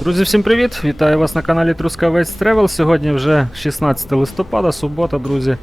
Друзі, всім привіт! Вітаю вас на каналі Трускавець Тревел. Сьогодні вже 16 листопада, субота, друзі.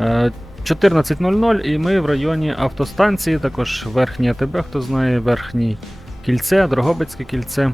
Е, 14.00 і ми в районі автостанції, також верхнє АТБ, хто знає, верхнє кільце, Дрогобицьке кільце.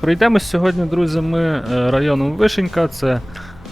Пройдемось сьогодні, друзі, ми е, районом Вишенька, це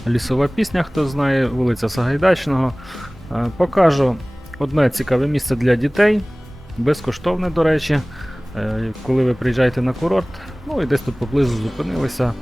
лісова пісня, хто знає, вулиця Сагайдачного. Е, Покажу одне цікаве місце для дітей, безкоштовне, до речі. Е, Коли ви приїжджаєте на курорт, ну і десь тут поблизу зупинилися,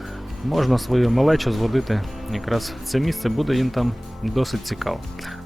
можна свою малечу зводити якраз це місце, буде їм там досить цікаво.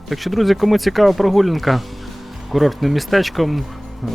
Так що, друзі, кому цікава прогулянка курортним містечком, е,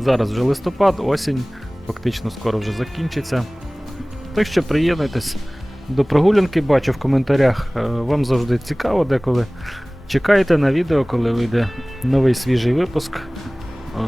зараз вже листопад, осінь, фактично скоро вже закінчиться. Так що приєднуйтесь до прогулянки, бачу в коментарях, е, вам завжди цікаво деколи. Чекайте на відео, коли вийде новий свіжий випуск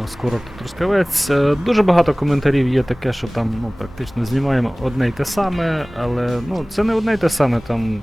з курорту Трускавець. Е, Дуже багато коментарів є таке, що там ну, практично знімаємо одне й те саме, але ну, це не одне й те саме, там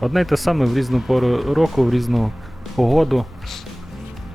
одне й те саме в різну пору року, в різну погоду.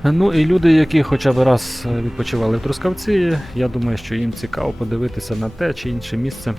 Ну і люди, які хоча б раз е, відпочивали в Трускавці, я думаю, що їм цікаво подивитися на те чи інше місце.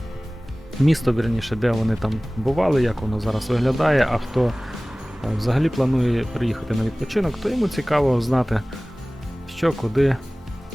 Місто, вірніше, де вони там бували, як воно зараз виглядає, а хто е, взагалі планує приїхати на відпочинок, то йому цікаво знати, що, куди,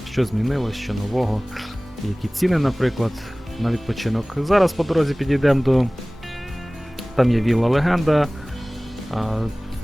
що змінилось, що нового, які ціни, наприклад, на відпочинок. Зараз по дорозі підійдемо до. Там є Вілла Легенда,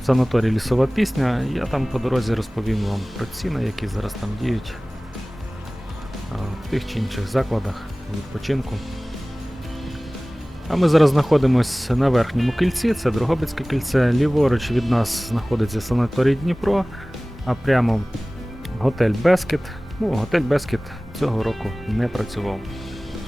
санаторій Лісова пісня. Я там по дорозі розповім вам про ціни, які зараз там діють в тих чи інших закладах відпочинку. А ми зараз знаходимося на верхньому кільці, це Дрогобицьке кільце. Ліворуч від нас знаходиться санаторій Дніпро, а прямо готель Бескет. Ну, готель Бескет цього року не працював.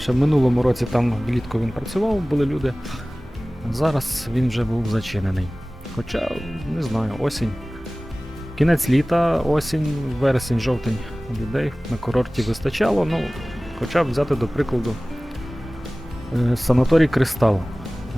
Ще в минулому році там влітку він працював, були люди. Зараз він вже був зачинений. Хоча, не знаю, осінь. Кінець літа, осінь, вересень, жовтень людей на курорті вистачало. Ну, хоча б взяти до прикладу е, санаторій Кристал.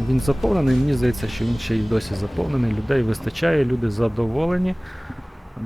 Він заповнений, мені здається, що він ще й досі заповнений. Людей вистачає, люди задоволені.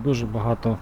Дуже багато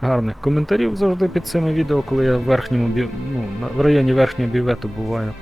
гарних коментарів завжди під цими відео, коли я в верхньому бі... ну, в районі верхнього бівету буваю.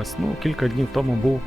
Ось, ну, кілька днів тому був,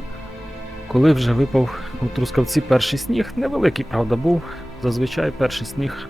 коли вже випав у Трускавці перший сніг. Невеликий, правда, був. Зазвичай перший сніг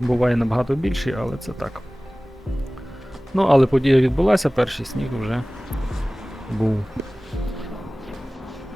буває набагато більший, але це так. Ну, але подія відбулася, перший сніг вже був.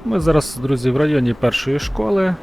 Ми зараз, друзі, в районі першої школи.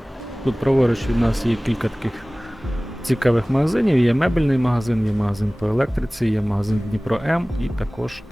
Тут праворуч від нас є кілька таких цікавих магазинів. Є мебельний магазин, є магазин по електриці, є магазин Дніпро М і також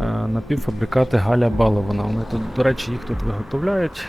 е, напівфабрикати Галя Балована. Вони тут, до речі, їх тут виготовляють.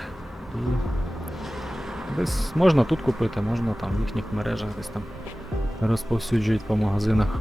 І десь можна тут купити, можна там в їхніх мережах десь там розповсюджують по магазинах.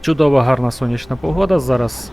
Чудова, гарна сонячна погода. Зараз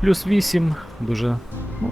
плюс 8, дуже ну,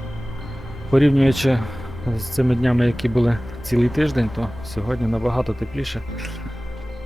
порівнюючи з цими днями, які були цілий тиждень, то сьогодні набагато тепліше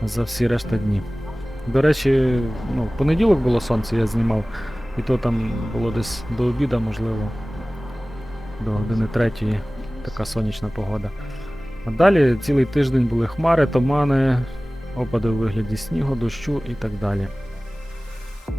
за всі решта дні. До речі, ну, в понеділок було сонце, я знімав, і то там було десь до обіда, можливо, до години третьої така сонячна погода. А далі цілий тиждень були хмари, тумани, опади у вигляді снігу, дощу і так далі.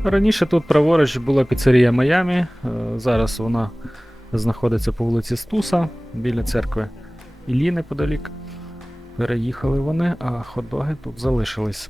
Раніше тут праворуч була піцерія Майамі, е, зараз вона знаходиться по вулиці Стуса біля церкви Іллі неподалік. Переїхали вони, а хот-доги тут залишились.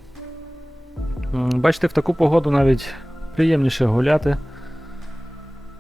Бачите, в таку погоду навіть приємніше гуляти,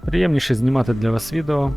приємніше знімати для вас відео.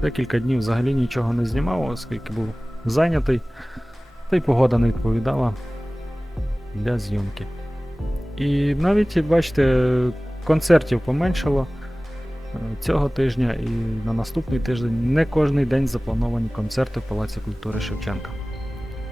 Декілька днів взагалі нічого не знімав, оскільки був зайнятий, та й погода не відповідала для зйомки. І навіть, бачите, концертів поменшало цього тижня і на наступний тиждень не кожний день заплановані концерти в Палаці культури Шевченка.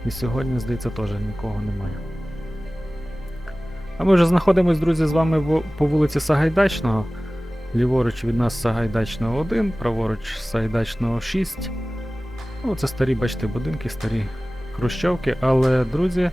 І сьогодні, здається, теж нікого немає. А ми вже знаходимось, друзі, з вами по вулиці Сагайдачного. Ліворуч від нас Сагайдачного 1, праворуч Сагайдачного 6. Ну, це старі, бачите, будинки, старі хрущовки, але, друзі, е,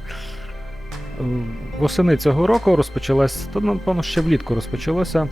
восени цього року розпочалась, то напевно ще влітку розпочалася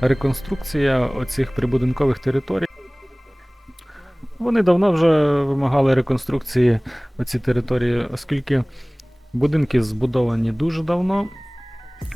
реконструкція оцих прибудинкових територій. Вони давно вже вимагали реконструкції оці території, оскільки будинки збудовані дуже давно,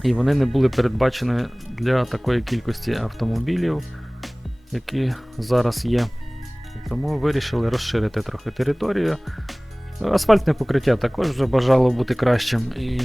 І вони не були передбачені для такої кількості автомобілів, які зараз є. Тому вирішили розширити трохи територію. Асфальтне покриття також вже бажало бути кращим. І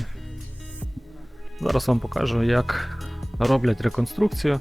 зараз вам покажу, як роблять реконструкцію.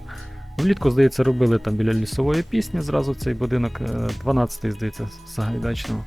Влітку, здається, робили там біля лісової пісні зразу цей будинок, 12-й, здається, Сагайдачного.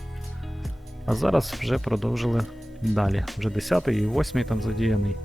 А зараз вже продовжили далі. Вже 10-й і 8-й там задіяний.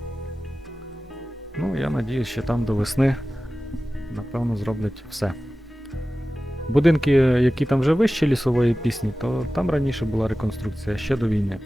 Ну, я надіюсь, що там до весни, напевно, зроблять все. Будинки, які там вже вище лісової пісні, то там раніше була реконструкція ще до війни.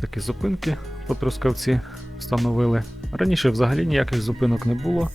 Такі зупинки по Трускавці встановили. Раніше взагалі ніяких зупинок не було.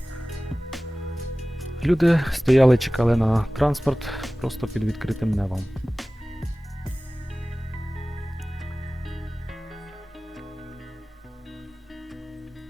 Люди стояли, чекали на транспорт просто під відкритим небом.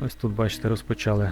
Ось тут, бачите, розпочали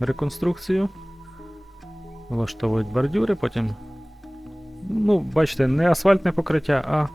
реконструкцію. Влаштовують бордюри, потім. Ну, бачите, не асфальтне покриття, а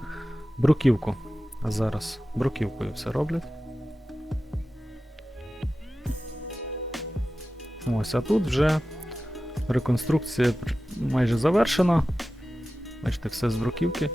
бруківку. А зараз бруківкою все роблять. Ось, а тут вже реконструкція майже завершена. Бачите, все з бруківки.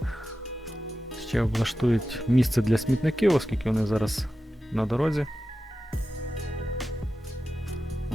Ще облаштують місце для смітників, оскільки вони зараз на дорозі.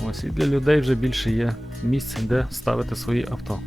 Ось, і для людей вже більше є місць, де ставити свої авто.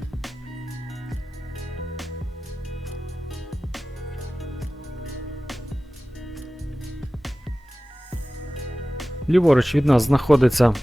Ліворуч від нас знаходиться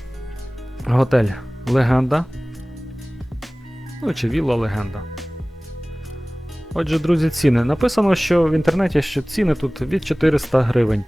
готель Легенда. Ну чи Вілла Легенда. Отже, друзі, ціни. Написано, що в інтернеті, що ціни тут від 400 гривень.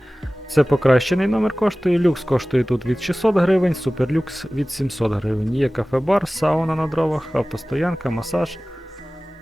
Це покращений номер коштує, люкс коштує тут від 600 гривень, суперлюкс від 700 гривень. Є кафе-бар, сауна на дровах, автостоянка, масаж,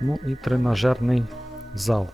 ну і тренажерний зал.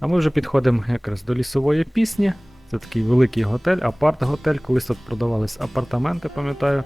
А ми вже підходимо якраз до лісової пісні. Це такий великий готель, апарт-готель. Колись тут продавались апартаменти, пам'ятаю.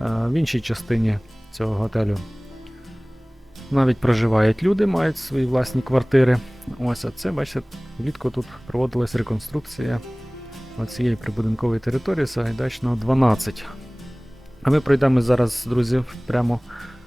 Е, В іншій частині цього готелю навіть проживають люди, мають свої власні квартири. Ось, а це, бачите, влітку тут проводилась реконструкція цієї прибудинкової території Сагайдачного 12. А ми пройдемо зараз, друзі, прямо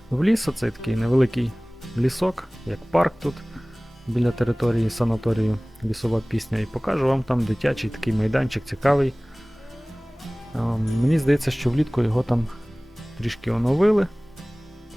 в ліс. Оцей такий невеликий лісок, як парк тут біля території санаторію лісова пісня. І покажу вам там дитячий такий майданчик цікавий. Е, Мені здається, що влітку його там трішки оновили.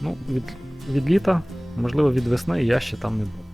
Ну, від, від літа, можливо, від весни я ще там не був.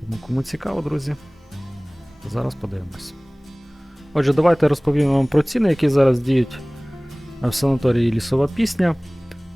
Тому кому цікаво, друзі, зараз подивимось. Отже, давайте розповім вам про ціни, які зараз діють в санаторії Лісова пісня.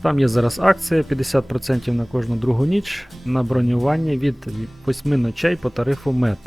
Там є зараз акція 50% на кожну другу ніч на бронювання від 8 ночей по тарифу МЕД.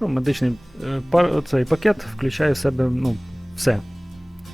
Ну, медичний е, пар, цей пакет включає в себе ну, все.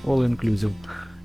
All inclusive.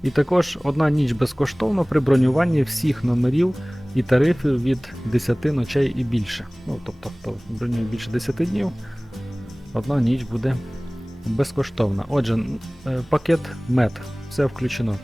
І також одна ніч безкоштовно при бронюванні всіх номерів і тарифів від 10 ночей і більше. Ну, тобто, хто бронює більше 10 днів, одна ніч буде безкоштовна. Отже, е, пакет МЕД, все включено.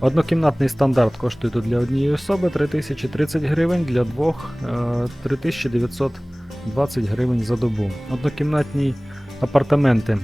Однокімнатний стандарт коштує тут для однієї особи 3030 гривень, для двох е, 3920 гривень за добу. Однокімнатні апартаменти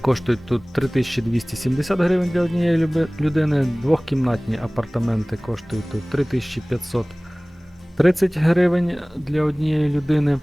коштують тут 3270 гривень для однієї людини, двохкімнатні апартаменти коштують тут 3530 гривень для однієї людини,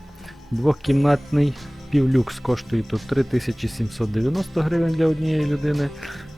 двохкімнатний півлюкс коштує тут 3790 гривень для однієї людини,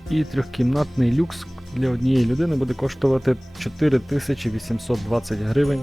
і трьохкімнатний люкс для однієї людини буде коштувати 4820 гривень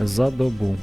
за добу.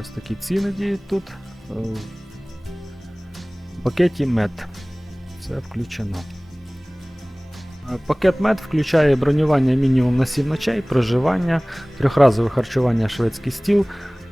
Ось такі ціни діють тут. Е, В пакеті мед. Все включено. Е, Пакет мед включає бронювання мінімум на 7 ночей, проживання, трьохразове харчування шведський стіл,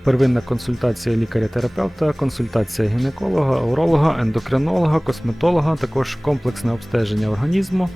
первинна консультація лікаря-терапевта, консультація гінеколога, уролога, ендокринолога, косметолога, також комплексне обстеження організму,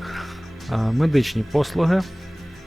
медичні послуги,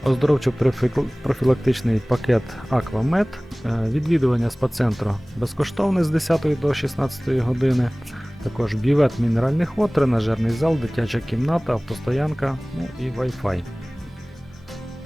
оздоровчо-профілактичний пакет Аквамед, е, відвідування спа-центру безкоштовне з 10 до 16 години. Також бювет мінеральних вод, тренажерний зал, дитяча кімната, автостоянка, ну і Wi-Fi.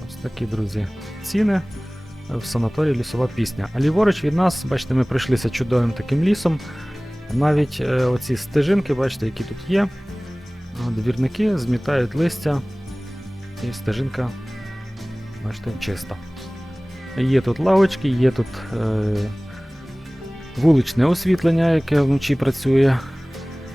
Ось такі, друзі, ціни в санаторії лісова пісня. А ліворуч від нас, бачите, ми пройшлися чудовим таким лісом. Навіть е, оці стежинки, бачите, які тут є. Двірники змітають листя, і стежинка, бачите, чиста. Є тут лавочки, є тут е, вуличне освітлення, яке вночі працює.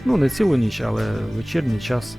Ну, не цілу ніч, але вечірній час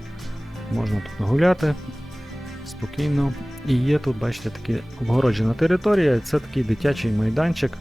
можна тут гуляти спокійно. І є тут, бачите, така обгороджена територія. Це такий дитячий майданчик,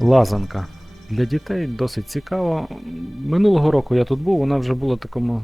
лазанка. Для дітей досить цікаво. Минулого року я тут був, вона вже була в такому,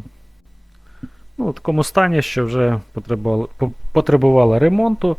ну, в такому стані, що вже потребувала, потребувала ремонту.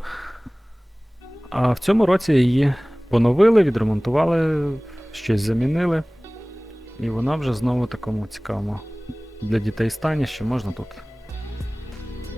А в цьому році її поновили, відремонтували, щось замінили. І вона вже знову в такому цікавому для дітей стані, що можна тут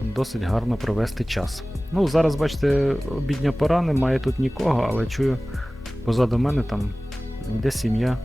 досить гарно провести час. Ну, зараз, бачите, обідня пора, немає тут нікого, але чую позаду мене там йде сім'я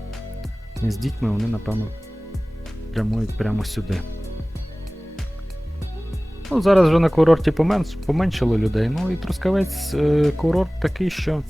з дітьми, вони, напевно, прямують прямо сюди. Ну, зараз вже на курорті помен- поменшало людей. Ну і Трускавець е, курорт такий, що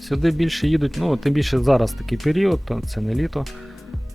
сюди більше їдуть, ну, тим більше зараз такий період, то це не літо.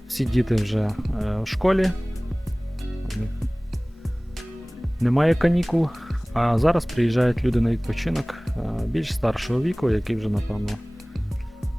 Всі діти вже е, в школі. Немає канікул. А зараз приїжджають люди на відпочинок е, більш старшого віку, які вже, напевно,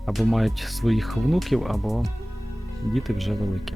або мають своїх внуків, або діти вже великі.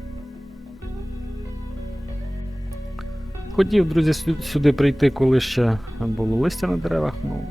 Хотів, друзі, сюди прийти, коли ще було листя на деревах, ну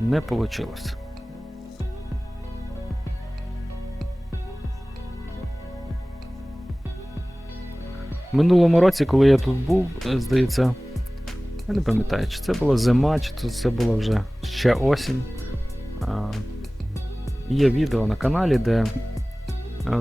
не вийшло. Минулому році, коли я тут був, е, здається, я не пам'ятаю, чи це була зима, чи це була вже ще осінь. Є відео на каналі, де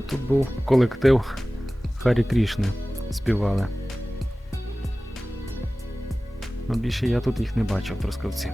тут був колектив Харі Крішни співали. Ну, більше я тут їх не бачив Трускавці.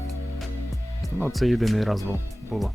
Ну, це єдиний раз було.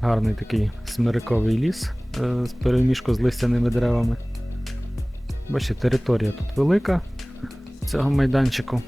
Гарний такий смириковий ліс е, з переміжку з листяними деревами. Бачите, територія тут велика цього майданчику.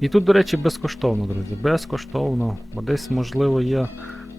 І тут, до речі, безкоштовно, друзі. Безкоштовно. Бо десь, можливо, є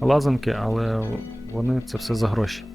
лазанки, але вони це все за гроші.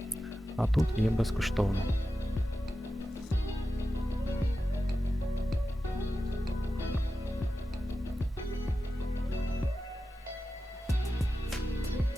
А тут є безкоштовно.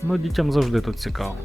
Ну, дітям завжди тут цікаво.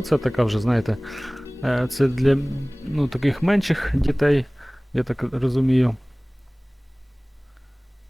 Ну, це така вже, знаєте, е, це для ну, таких менших дітей, я так розумію.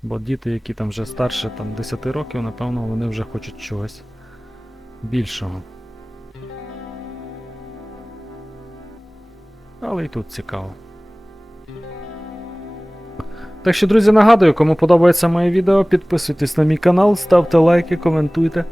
Бо діти, які там вже старше там, 10 років, напевно, вони вже хочуть чогось більшого. Але і тут цікаво. Так що, друзі, нагадую, кому подобається моє відео, підписуйтесь на мій канал, ставте лайки, коментуйте.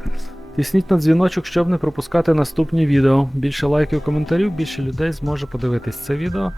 Тисніть на дзвіночок, щоб не пропускати наступні відео. Більше лайків, коментарів, більше людей зможе подивитись це відео.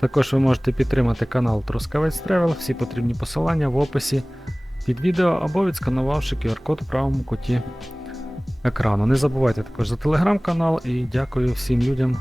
Також ви можете підтримати канал Трускавець Тревел, всі потрібні посилання в описі під відео або відсканувавши QR-код в правому куті екрану. Не забувайте також за телеграм-канал і дякую всім людям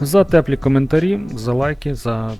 за теплі коментарі, за лайки, за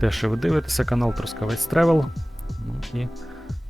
те, що ви дивитеся канал Трускавець Тревел. Ну, і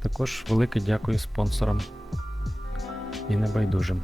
також велике дякую спонсорам і небайдужим.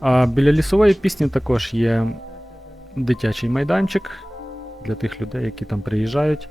А біля лісової пісні також є дитячий майданчик для тих людей, які там приїжджають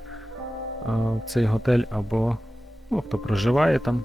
а, в цей готель або ну, хто проживає там.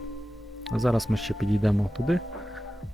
Зараз ми ще підійдемо туди,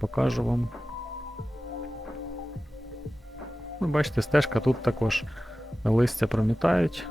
покажу вам. Ну, бачите, стежка тут також листя промітають.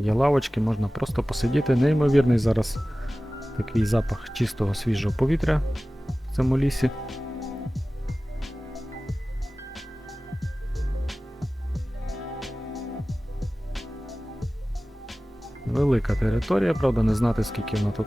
Є лавочки, можна просто посидіти. Неймовірний зараз такий запах чистого свіжого повітря в цьому лісі. Велика територія, правда, не знати, скільки вона тут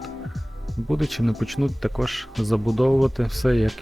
буде, чи не почнуть також забудовувати все як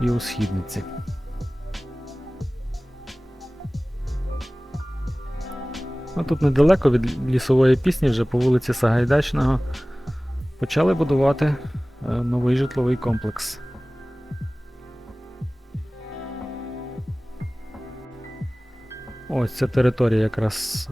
і у східниці. А Тут недалеко від лісової пісні вже по вулиці Сагайдачного почали будувати е, новий житловий комплекс. Ось ця територія якраз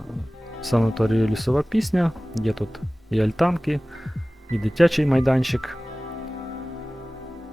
санаторію лісова пісня. Є тут і альтанки, і дитячий майданчик.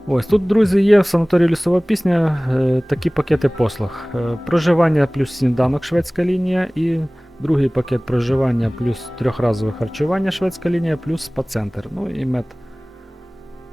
Ось тут, друзі, є в санаторії лісова пісня е, такі пакети послуг. Е, проживання плюс сніданок шведська лінія і другий пакет проживання плюс трьохразове харчування шведська лінія, плюс спа-центр. Ну і мед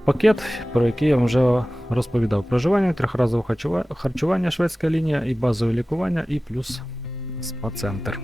пакет, про який я вам вже розповідав. Проживання, трьохразове харчування шведська лінія і базове лікування, і плюс спа-центр.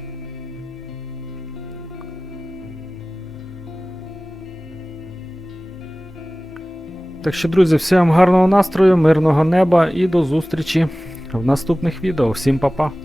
Так що, друзі, всім гарного настрою, мирного неба і до зустрічі в наступних відео. Всім па-па!